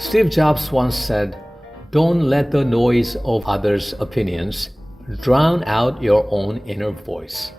Steve Jobs once said, Don't let the noise of others' opinions drown out your own inner voice.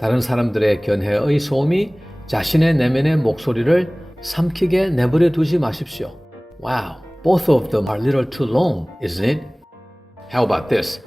다른 사람들의 견해의 소음이 자신의 내면의 목소리를 삼키게 내버려 두지 마십시오. Wow, both of them are a little too long, isn't it? How about this?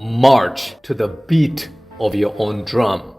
March to the beat of your own drum.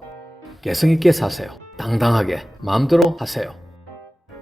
개성 있게 사세요. 당당하게 마음대로 하세요.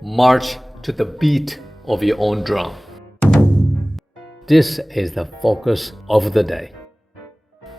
March to the beat of your own drum. This is the focus of the day.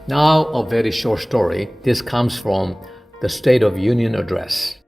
Now, a very short story. This comes from the State of Union address.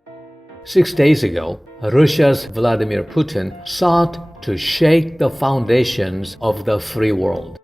Six days ago, Russia's Vladimir Putin sought to shake the foundations of the free world,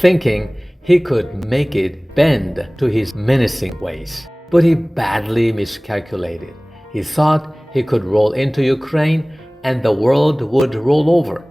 thinking he could make it bend to his menacing ways. But he badly miscalculated. He thought he could roll into Ukraine and the world would roll over.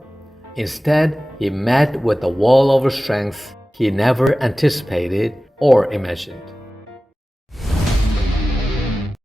Instead, he met with a wall of strength he never anticipated or imagined.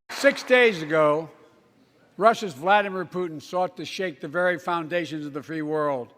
Six days ago, Russia's Vladimir Putin sought to shake the very foundations of the free world,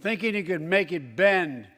thinking he could make it bend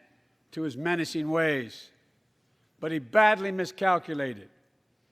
to his menacing ways. But he badly miscalculated.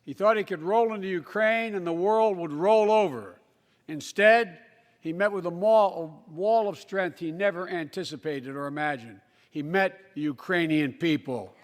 He thought he could roll into Ukraine and the world would roll over. Instead, he met with a wall, of strength he never anticipated or imagined. He met the Ukrainian people.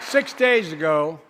Six days ago,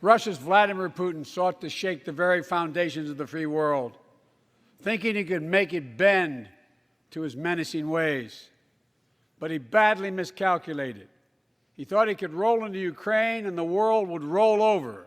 Russia's Vladimir Putin sought to shake the very foundations of the free world, thinking he could make it bend to his menacing ways. But he badly miscalculated. He thought he could roll into Ukraine and the world would roll over.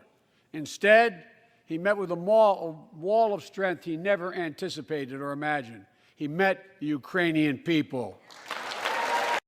Instead, he met with a wall, of strength he never anticipated or imagined. He met the Ukrainian people.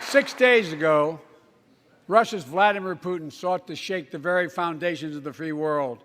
Six days ago, Russia's Vladimir Putin sought to shake the very foundations of the free world,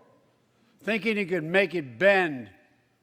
thinking he could make it bend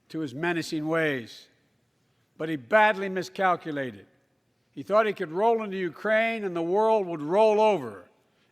to his menacing ways. But he badly miscalculated. He thought he could roll into Ukraine and the world would roll over.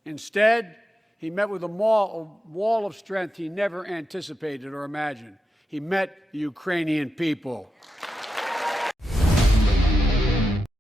Instead, he met with a wall, a wall of strength he never anticipated or imagined. He met the Ukrainian people.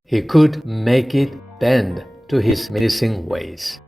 He could make it bend to his menacing ways.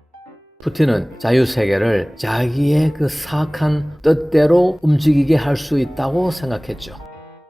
푸틴은 자유세계를 자기의 그 사악한 뜻대로 움직이게 할 수 있다고 생각했죠.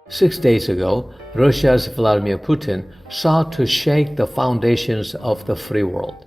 Six days ago, Russia's Vladimir Putin sought to shake the foundations of the free world.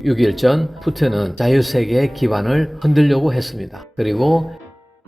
6일 전 푸틴은 자유세계의 기반을 흔들려고 했습니다. 그리고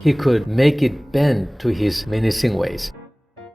he could make it bend to his menacing ways.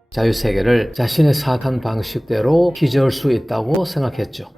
자유세계를 자신의 사악한 방식대로 휘저을 수 있다고 생각했죠.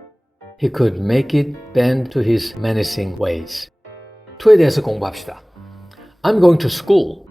He could make it bend to his menacing ways. 2에 대해서 공부합시다. I'm going to school.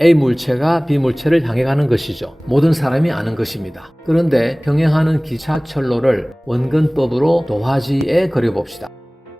A 물체가 B 물체를 향해 가는 것이죠. 모든 사람이 아는 것입니다. 그런데 병행하는 기차철로를 원근법으로 도화지에 그려봅시다.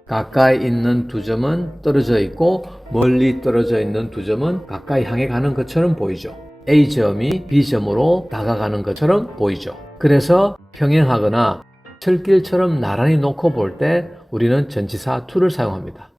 가까이 있는 두 점은 떨어져 있고 멀리 떨어져 있는 두 점은 가까이 향해 가는 것처럼 보이죠. A점이 B점으로 다가가는 것처럼 보이죠. 그래서 평행하거나 철길처럼 나란히 놓고 볼 때 우리는 전치사 to를 사용합니다.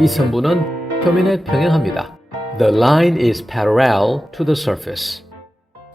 이 선부는 표면에 평행합니다. The line is parallel to the surface.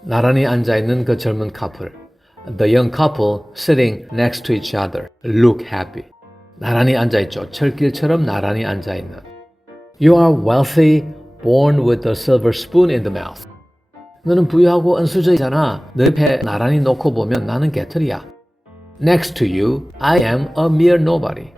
나란히 앉아 있는 그 젊은 커플. The young couple sitting next to each other look happy. 나란히 앉아 있죠. 철길처럼 나란히 앉아 있는. You are wealthy, born with a silver spoon in the mouth. 너는 부유하고 은수저이잖아. 너 옆에 나란히 놓고 보면 나는 개털이야. Next to you, I am a mere nobody.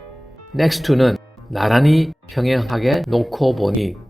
Next to는 나란히 평행하게 놓고 보니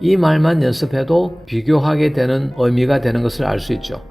이 말만 연습해도 비교하게 되는 의미가 되는 것을 알 수 있죠.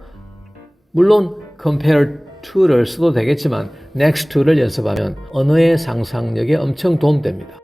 물론 compare to를 써도 되겠지만 next to를 연습하면 언어의 상상력에 엄청 도움됩니다.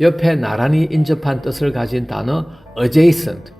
옆에 나란히 인접한 뜻을 가진 단어 adjacent,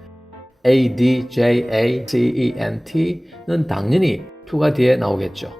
A-D-J-A-C-E-N-T는 당연히 to가 뒤에 나오겠죠.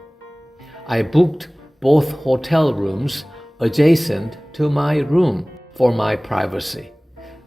I booked both hotel rooms adjacent to my room for my privacy.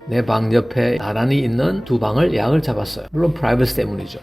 내 방 옆에 나란히 있는 두 방을 예약을 잡았어요. 물론 privacy 때문이죠.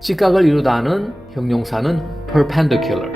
직각을 이루다는 형용사는 perpendicular.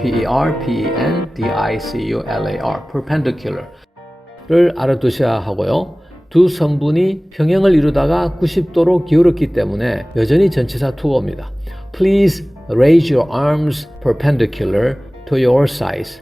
P-E-R-P-E-N-D-I-C-U-L-A-R, perpendicular를 알아두셔야 하고요. 두 선분이 평행을 이루다가 90도로 기울었기 때문에 여전히 전치사 투어입니다. Please raise your arms perpendicular to your size.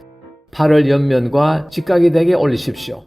팔을 옆면과 직각이 되게 올리십시오.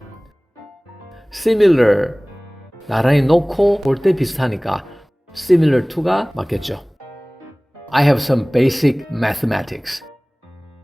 Similar, 나란히 놓고 볼 때 비슷하니까 similar to가 맞겠죠. I have some basic mathematics.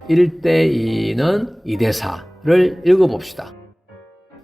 1대 2는 2대 4를 읽어봅시다.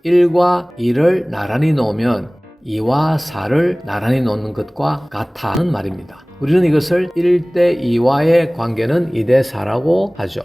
1과 2를 나란히 놓으면 2와 4를 나란히 놓는 것과 같다는 말입니다. 우리는 이것을 1대 2와의 관계는 2대 4라고 하죠.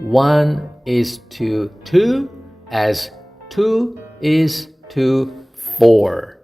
1 is to 2 as 2 is to 4.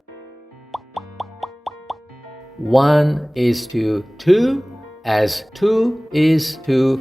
1 is to 2 as 2 is to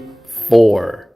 4.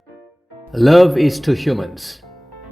Love is to humans.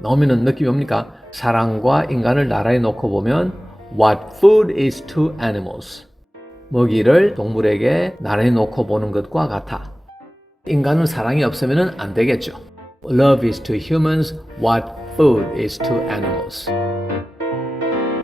나오면은 느낌이 옵니까? 사랑과 인간을 나란히 놓고 보면 what food is to animals. 먹이를 동물에게 나란히 놓고 보는 것과 같아. 인간은 사랑이 없으면 안 되겠죠. Love is to humans what food is to animals.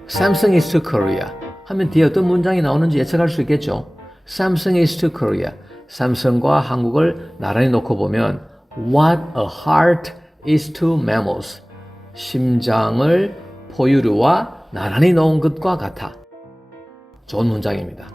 Samsung is to Korea 하면 뒤에 어떤 문장이 나오는지 예측할 수 있겠죠. Samsung is to Korea. 삼성과 한국을 나란히 놓고 보면 What a heart is to mammals. 심장을 포유류와 나란히 놓은 것과 같아. 좋은 문장입니다.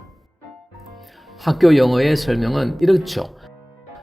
학교 영어의 설명은 이렇죠.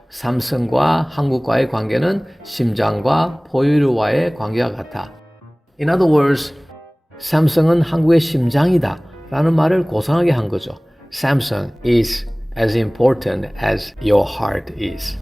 삼성과 한국과의 관계는 심장과 포유류와의 관계와 같아. In other words, 삼성은 한국의 심장이다 라는 말을 고상하게 한 거죠. Samsung is as important as your heart is.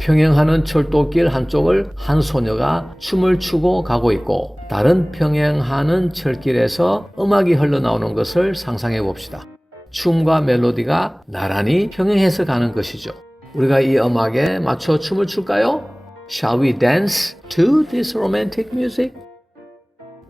평행하는 철도길 한쪽을 한 소녀가 춤을 추고 가고 있고 다른 평행하는 철길에서 음악이 흘러나오는 것을 상상해 봅시다. 춤과 멜로디가 나란히 평행해서 가는 것이죠. 우리가 이 음악에 맞춰 춤을 출까요? Shall we dance to this romantic music?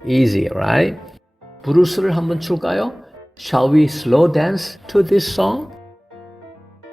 Easy, right? 브루스를 한번 출까요? Shall we slow dance to this song?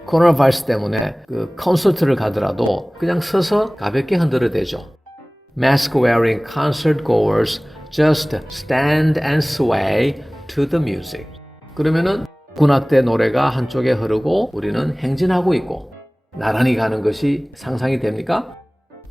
코로나 바이러스 때문에 그 콘서트를 가더라도 그냥 서서 가볍게 흔들어 대죠. Mask wearing concert goers just stand and sway to the music. 그러면은 군악대 노래가 한쪽에 흐르고 우리는 행진하고 있고 나란히 가는 것이 상상이 됩니까?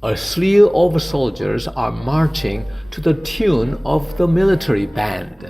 A slew of soldiers are marching to the tune of the military band.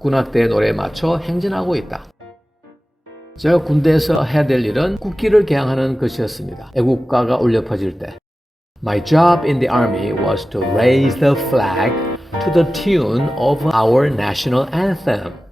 군악대 노래에 맞춰 행진하고 있다. 제가 군대에서 해야 될 일은 국기를 개항하는 것이었습니다. 애국가가 울려 퍼질 때. My job in the army was to raise the flag to the tune of our national anthem.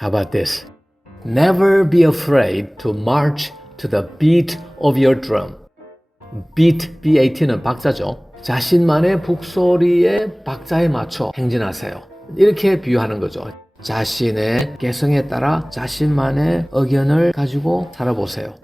How about this? Never be afraid to march to the beat of your drum. beat, BAT는 박자죠. 자신만의 북소리의 박자에 맞춰 행진하세요. 이렇게 비유하는 거죠. 자신의 개성에 따라 자신만의 의견을 가지고 살아보세요.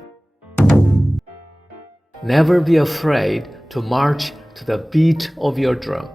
Never be afraid to march to the beat of your drum.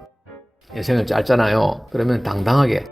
인생은 짧잖아요. 그러면 당당하게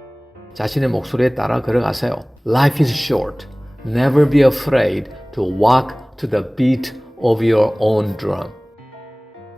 자신의 목소리에 따라 걸어가세요. Life is short. Never be afraid to walk to the beat of your own drum.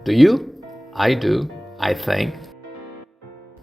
Do you? I do. I think.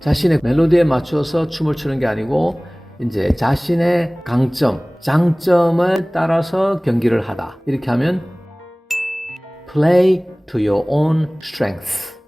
자신의 멜로디에 맞춰서 춤을 추는 게 아니고 이제 자신의 강점, 장점을 따라서 경기를 하다. 이렇게 하면 play to your own strengths.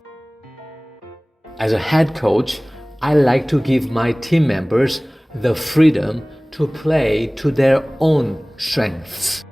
As a head coach, I like to give my team members the freedom to play to their own strengths.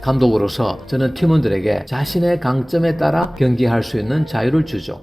감독으로서 저는 팀원들에게 자신의 강점에 따라 경기할 수 있는 자유를 주죠.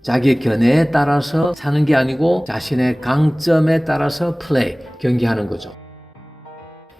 자기 견해에 따라서 사는 게 아니고 자신의 강점에 따라서 플레이, 경기하는 거죠.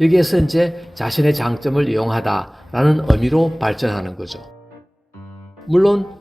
여기에서 이제 자신의 장점을 이용하다라는 의미로 발전하는 거죠. 물론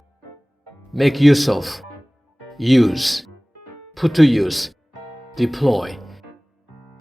make use of, use, put to use, deploy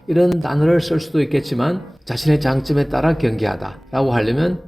이런 단어를 쓸 수도 있겠지만 자신의 장점에 따라 경기하다 라고 하려면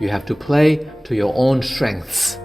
you have to play to your own strengths.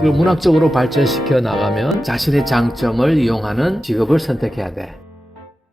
그리고 문학적으로 발전시켜 나가면 자신의 장점을 이용하는 직업을 선택해야 돼.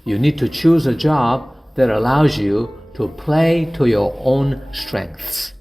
You need to choose a job that allows you to play to your own strengths.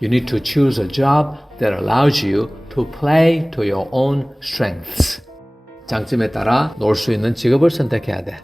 You need to choose a job that allows you to play to your own strengths. 장점에 따라 놀 수 있는 직업을 선택해야 돼.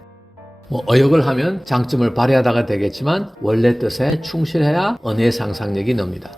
뭐 어역을 하면 장점을 발휘하다가 되겠지만 원래 뜻에 충실해야 언어의 상상력이 늡니다.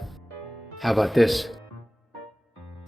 How about this?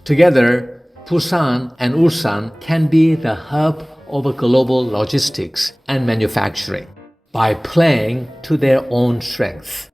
Together, Busan and Ulsan can be the hub of global logistics and manufacturing by playing to their own strengths.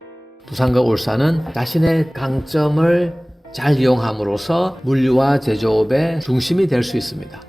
부산과 울산은 자신의 강점을 잘 이용함으로써 물류와 제조업의 중심이 될 수 있습니다.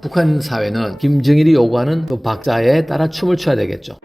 북한 사회는 김정일이 요구하는 그 박자에 따라 춤을 춰야 되겠죠.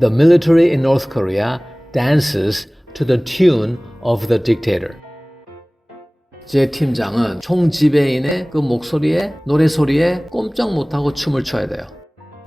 The military in North Korea dances to the tune of the dictator. 제 팀장은 총 지배인의 그 목소리에 노래 소리에 꼼짝 못하고 춤을 춰야 돼요.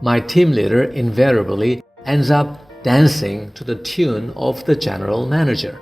My team leader invariably ends up dancing to the tune of the general manager.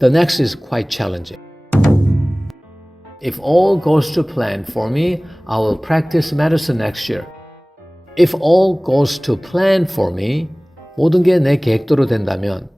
The next is quite challenging. If all goes to plan for me, I will practice medicine next year. If all goes to plan for me, 모든 게 내 계획대로 된다면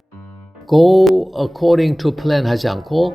go according to plan 하지 않고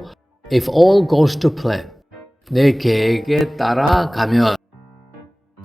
if all goes to plan 내 계획에 따라 가면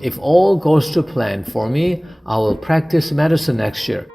if all goes to plan for me, I will practice medicine next year.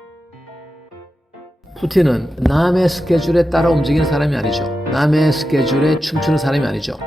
푸틴은 남의 스케줄에 따라 움직이는 사람이 아니죠. 남의 스케줄에 춤추는 사람이 아니죠.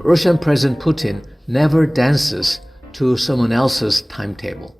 Russian President Putin never dances to someone else's timetable.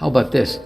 How about this?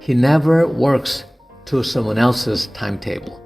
He never works to someone else's timetable.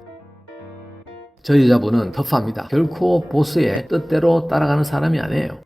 저 여자분은 터프합니다. 결코 보스의 뜻대로 따라가는 사람이 아니에요.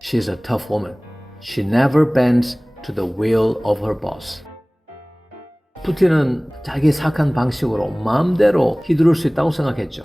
She's a tough woman. She never bends to the will of her boss. 푸틴은 자기 사악한 방식으로 마음대로 휘두를 수 있다고 생각했죠.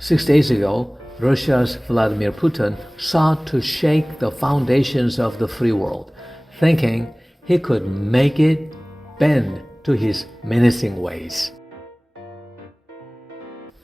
Six days ago, Russia's Vladimir Putin sought to shake the foundations of the free world, thinking he could make it bend to his menacing ways.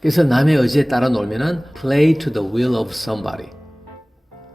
그래서 남의 의지에 따라 놀면은 play to the will of somebody.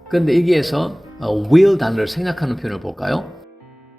근데 여기에서 어, will 단어를 생략하는 표현을 볼까요?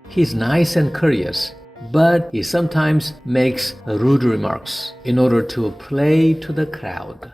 He's nice and courteous, But he sometimes makes rude remarks in order to play to the crowd.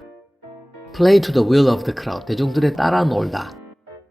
Play to the will of the crowd. 대중들에 따라 놀다.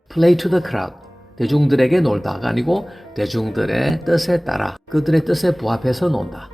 Play to the crowd. 대중들에게 놀다가 아니고 대중들의 뜻에 따라 그들의 뜻에 부합해서 논다.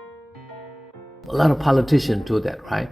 A lot of politicians do that, right?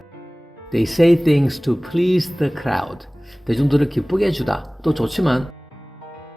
They say things to please the crowd. 대중들을 기쁘게 해주다. 또 좋지만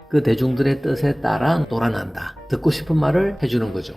그 대중들의 뜻에 따라 놀아난다. 듣고 싶은 말을 해주는 거죠.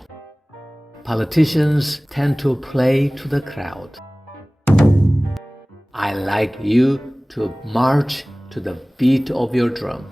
Politicians tend to play to the crowd. I like you to march to the beat of your drum.